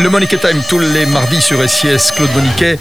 Le Monique Time tous les mardis sur SIS Claude Moniquet.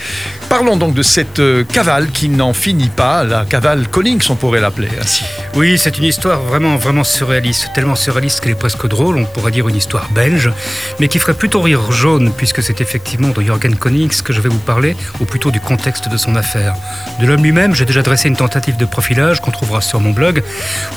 Parlons donc de cette euh, cavale qui n'en finit pas, la cavale Collings, on pourrait l'appeler ainsi. Oui, c'est une histoire vraiment, vraiment surréaliste, tellement surréaliste qu'elle est presque drôle, on pourrait dire une histoire belge, mais qui ferait plutôt rire jaune, puisque c'est effectivement de Jürgen Konings que je vais vous parler, ou plutôt du contexte de son affaire. De l'homme lui-même, j'ai déjà dressé une tentative de profilage qu'on trouvera sur mon blog,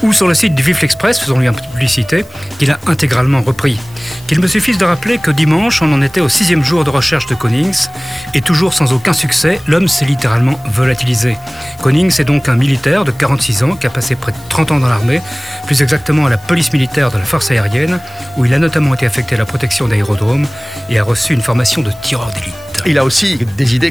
ou sur le site du Vif Express, faisons-lui un publicité, qu'il a intégralement repris. Qu'il me suffise de rappeler que dimanche, on en était au sixième jour de recherche de Konings, et toujours sans aucun succès, l'homme s'est littéralement volatilisé. Konings est donc un militaire de 46 ans qui a passé près de 30 ans dans l'armée, plus exactement à la police militaire de la force aérienne, où il a notamment été affecté à la protection d'aérodromes et a reçu une formation de tireur d'élite. Il a aussi des idées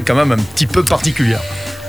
quand même un petit peu particulières.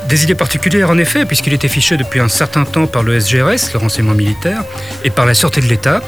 Des idées particulières en effet, puisqu'il était fiché depuis un certain temps par le SGRS, le renseignement militaire, et par la Sûreté de l'État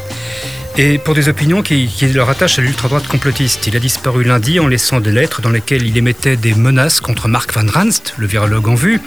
et pour des opinions qui, le rattachent à l'ultra-droite complotiste. Il a disparu lundi en laissant des lettres dans lesquelles il émettait des menaces contre Mark Van Ranst, le virologue en vue,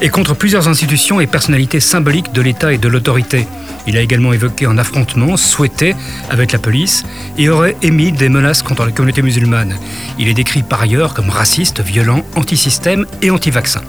et contre plusieurs institutions et personnalités symboliques de l'État et de l'autorité. Il a également évoqué un affrontement souhaité avec la police et aurait émis des menaces contre la communauté musulmane. Il est décrit par ailleurs comme raciste, violent, anti-système et anti-vaccin.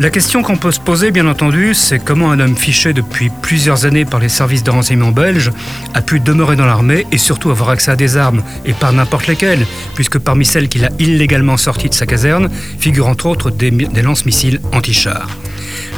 La question qu'on peut se poser, bien entendu, c'est comment un homme fiché depuis plusieurs années par les services de renseignement belges a pu demeurer dans l'armée et surtout avoir accès à des armes, et pas n'importe lesquelles, puisque parmi celles qu'il a illégalement sorties de sa caserne figurent entre autres des, des lance-missiles anti-chars.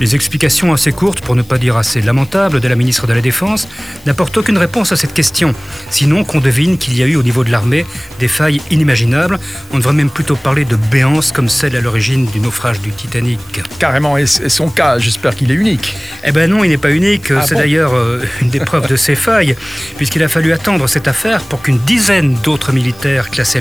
Les explications assez courtes, pour ne pas dire assez lamentables, de la ministre de la Défense n'apportent aucune réponse à cette question, sinon qu'on devine qu'il y a eu au niveau de l'armée des failles inimaginables. On devrait même plutôt parler de béance comme celle à l'origine du naufrage du Titanic. Carrément, et son cas, j'espère qu'il est unique. Eh ben non, il n'est pas unique. Ah C'est d'ailleurs euh, une des preuves de ses failles, puisqu'il a fallu attendre cette affaire pour qu'une dizaine d'autres militaires classés à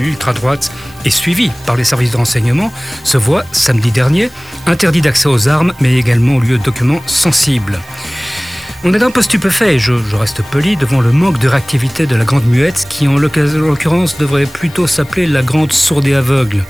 l'ultra-droite et suivis par les services de renseignement se voient, samedi dernier, interdits d'accès aux armes, mais également au lieu de documents sensibles. On est un peu stupéfait, je, je, reste poli, devant le manque de réactivité de la Grande Muette, qui en l'occurrence devrait plutôt s'appeler la Grande Sourde et Aveugle.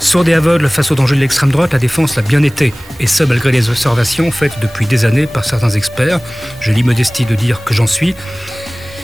Sourde et aveugle face au danger de l'extrême droite, la défense l'a bien été, et ce malgré les observations faites depuis des années par certains experts, j'ai l'immodestie de dire que j'en suis,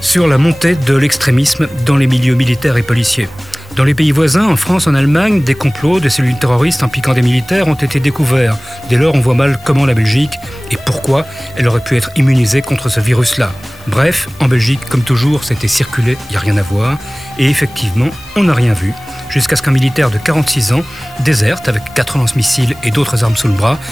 sur la montée de l'extrémisme dans les milieux militaires et policiers. Dans les pays voisins, en France, en Allemagne, des complots de cellules terroristes impliquant des militaires ont été découverts. Dès lors, on voit mal comment la Belgique et pourquoi elle aurait pu être immunisée contre ce virus-là. Bref, en Belgique, comme toujours, c'était circulé, il n'y a rien à voir. Et effectivement, on n'a rien vu. Jusqu'à ce qu'un militaire de 46 ans déserte avec quatre lance-missiles et d'autres armes sous le bras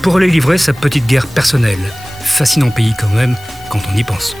pour aller livrer sa petite guerre personnelle. Fascinant pays quand même, quand on y pense.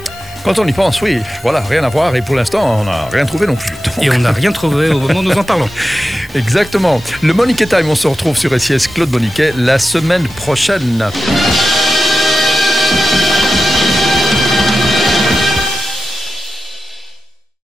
Quand on y pense, oui, voilà, rien à voir. Et pour l'instant, on n'a rien trouvé non plus. Et on n'a rien trouvé au moment où nous en parlons. Exactement. Le Monique Time, on se retrouve sur SIS Claude Moniquet la semaine prochaine.